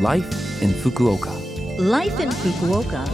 Life in Fukuoka. Life in Fukuoka.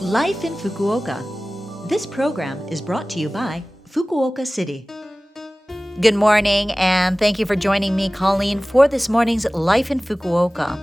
Life in Fukuoka. This program is brought to you by Fukuoka City. Good morning, and thank you for joining me, Colleen, for this morning's Life in Fukuoka.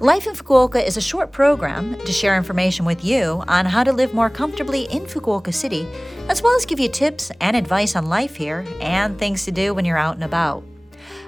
Life in Fukuoka is a short program to share information with you on how to live more comfortably in Fukuoka City, as well as give you tips and advice on life here and things to do when you're out and about.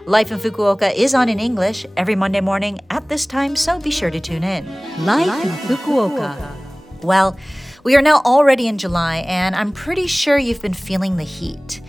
Life in Fukuoka is on in English every Monday morning at this time, so be sure to tune in. Life, in Fukuoka. Well, we are now already in July, and I'm pretty sure you've been feeling the heat.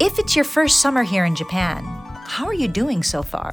If it's your first summer here in Japan, how are you doing so far?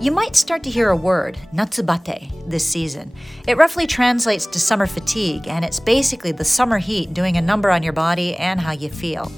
You might start to hear a word, natsubate, this season. It roughly translates to summer fatigue, and it's basically the summer heat doing a number on your body and how you feel.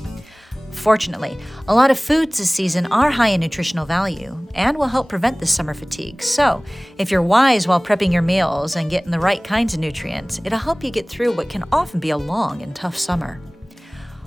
Fortunately, a lot of foods this season are high in nutritional value and will help prevent this summer fatigue. So, if you're wise while prepping your meals and getting the right kinds of nutrients, it'll help you get through what can often be a long and tough summer.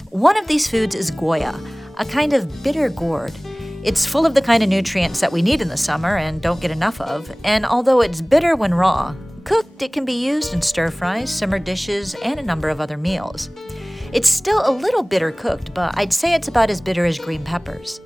One of these foods is goya, a kind of bitter gourd. It's full of the kind of nutrients that we need in the summer and don't get enough of, and although it's bitter when raw, cooked it can be used in stir fries, simmered dishes, and a number of other meals. It's still a little bitter cooked, but I'd say it's about as bitter as green peppers.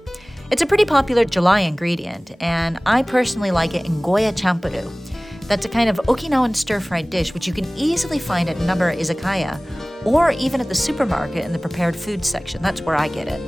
It's a pretty popular July ingredient, and I personally like it in goya champuru. That's a kind of Okinawan stir fried dish which you can easily find at number izakaya or even at the supermarket in the prepared food section. That's where I get it.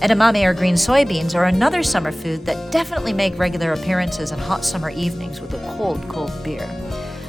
Edamame or green soybeans are another summer food that definitely make regular appearances on hot summer evenings with a cold, cold beer.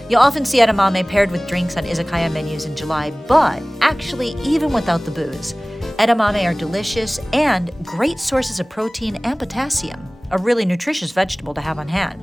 You'll often see edamame paired with drinks on izakaya menus in July, but actually, even without the booze, edamame are delicious and great sources of protein and potassium, a really nutritious vegetable to have on hand.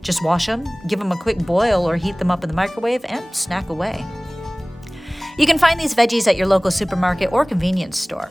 Just wash them, give them a quick boil, or heat them up in the microwave, and snack away. You can find these veggies at your local supermarket or convenience store.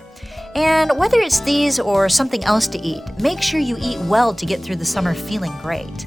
And whether it's these or something else to eat, make sure you eat well to get through the summer feeling great.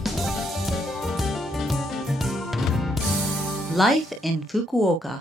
Life in Fukuoka.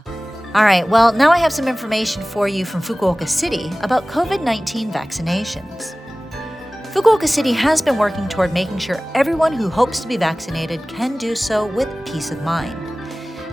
All right, well, now I have some information for you from Fukuoka City about COVID 19 vaccinations. Fukuoka City has been working toward making sure everyone who hopes to be vaccinated can do so with peace of mind.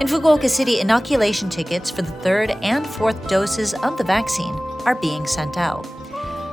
In Fukuoka City, inoculation tickets for the third and fourth doses of the vaccine are being sent out.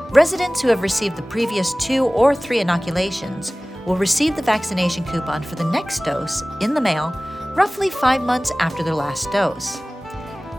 Residents who have received the previous two or three inoculations will receive the vaccination coupon for the next dose in the mail roughly five months after their last dose.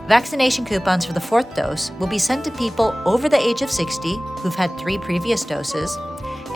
Vaccination coupons for the fourth dose will be sent to people over the age of 60 who've had three previous doses,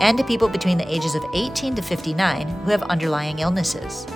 and to people between the ages of 18 to 59 who have underlying illnesses.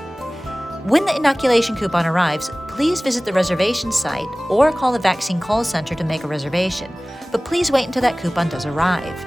When the inoculation coupon arrives, please visit the reservation site or call the vaccine call center to make a reservation, but please wait until that coupon does arrive.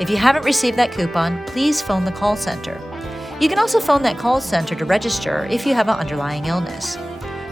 If you haven't received that coupon, please phone the call center. You can also phone that call center to register if you have an underlying illness.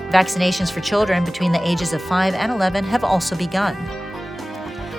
Vaccinations for children between the ages of 5 and 11 have also begun.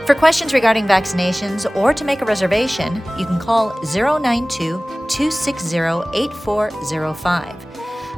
For questions regarding vaccinations or to make a reservation, you can call 092 260 8405.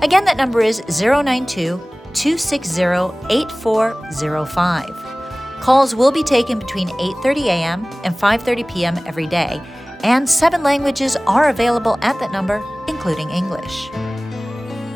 Again, that number is 092 260 8405. Calls will be taken between 8:30 a.m. and 5:30 p.m. every day, and seven languages are available at that number, including English.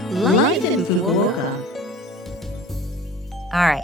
Life in Fukuoka. All right.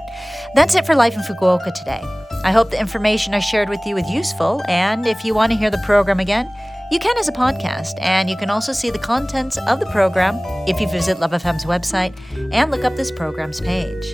That's it for Life in Fukuoka today. I hope the information I shared with you was useful, and if you want to hear the program again, you can as a podcast, and you can also see the contents of the program if you visit Love FM's website and look up this program's page.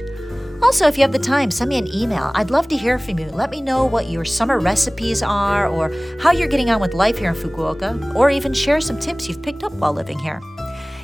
Also, if you have the time, send me an email. I'd love to hear from you. Let me know what your summer recipes are, or how you're getting on with life here in Fukuoka, or even share some tips you've picked up while living here.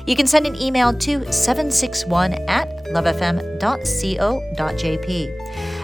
You can send an email to 761 at lovefm.co.jp.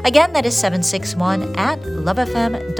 Again, that is 761 at lovefm.co.jp.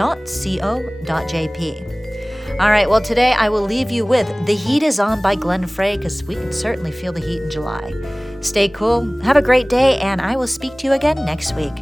All right, well, today I will leave you with The Heat is On by Glenn Frey because we can certainly feel the heat in July. Stay cool, have a great day, and I will speak to you again next week.